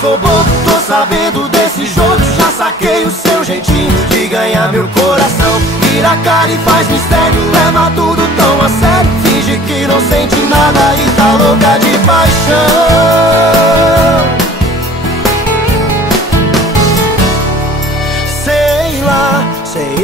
sou bobo, tô sabendo desse jogo. Já saquei o seu jeitinho de ganhar meu coração. Vira a cara e faz mistério, leva tudo tão a sério. Finge que não sente nada e tá louca de paixão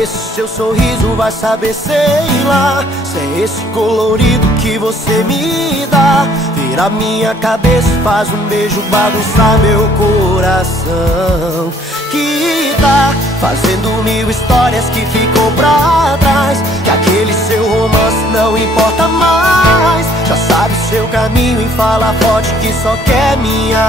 esse seu sorriso, vai saber, sei lá. Se é esse colorido que você me dá. Vira minha cabeça, faz um beijo bagunçar meu coração. Que tá fazendo mil histórias que ficou pra trás. Que aquele seu romance não importa mais. Já sabe o seu caminho e fala forte que só quer minha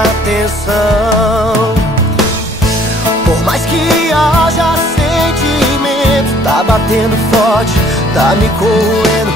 atenção. Por mais que haja Tá batendo forte, tá me corroendo.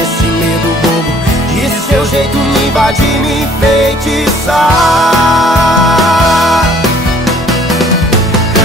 Esse medo bobo de seu jeito me invadir, me enfeitiçar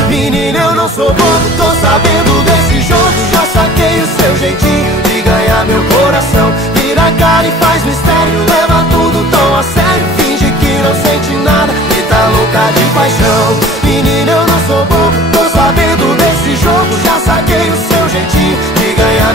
Menina, eu não sou bobo, tô sabendo desse jogo. Já saquei o seu jeitinho de ganhar meu coração. Vira a cara e faz mistério, leva tudo tão a sério. Finge que não sente nada e tá louca de paixão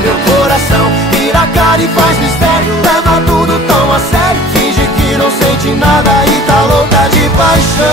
meu coração. Vira cara e faz mistério. Leva tudo tão a sério. Finge que não sente nada e tá louca de paixão.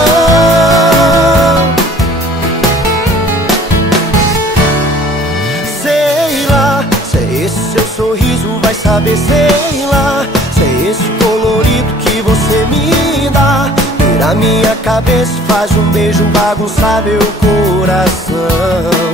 Sei lá, se é esse seu sorriso vai saber Sei lá, se é esse colorido que você me dá Vira minha cabeça faz um beijo bagunçar meu coração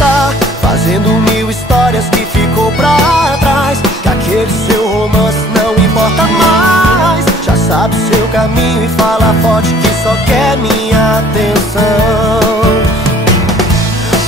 Que tá Fazendo mil histórias que ficou pra trás. Que aquele seu romance não importa mais. Já sabe o seu caminho e fala forte que só quer minha atenção.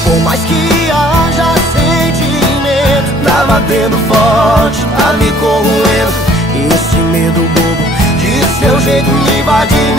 Por mais que haja sentimento Tá batendo forte, tá me corroendo. E esse medo bobo de seu jeito me invadir,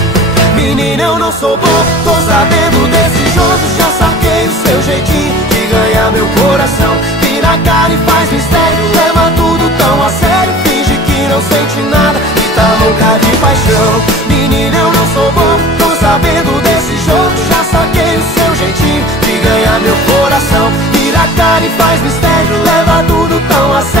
não sou bobo, tô sabendo desse jogo Já saquei o seu jeitinho de ganhar meu coração. Vira a cara e faz mistério, leva tudo tão a sério Finge que não sente nada e tá louca de paixão. Menina, eu não sou bobo, tô sabendo desse jogo Já saquei o seu jeitinho de ganhar meu coração. Vira a cara e faz mistério, leva tudo tão a sério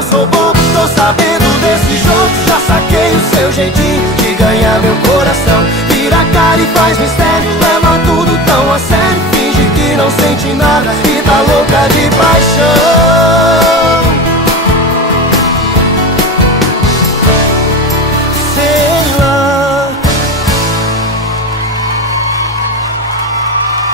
não sou bobo, tô sabendo desse jogo. Já saquei o seu jeitinho de ganhar meu coração. Vira a cara e faz mistério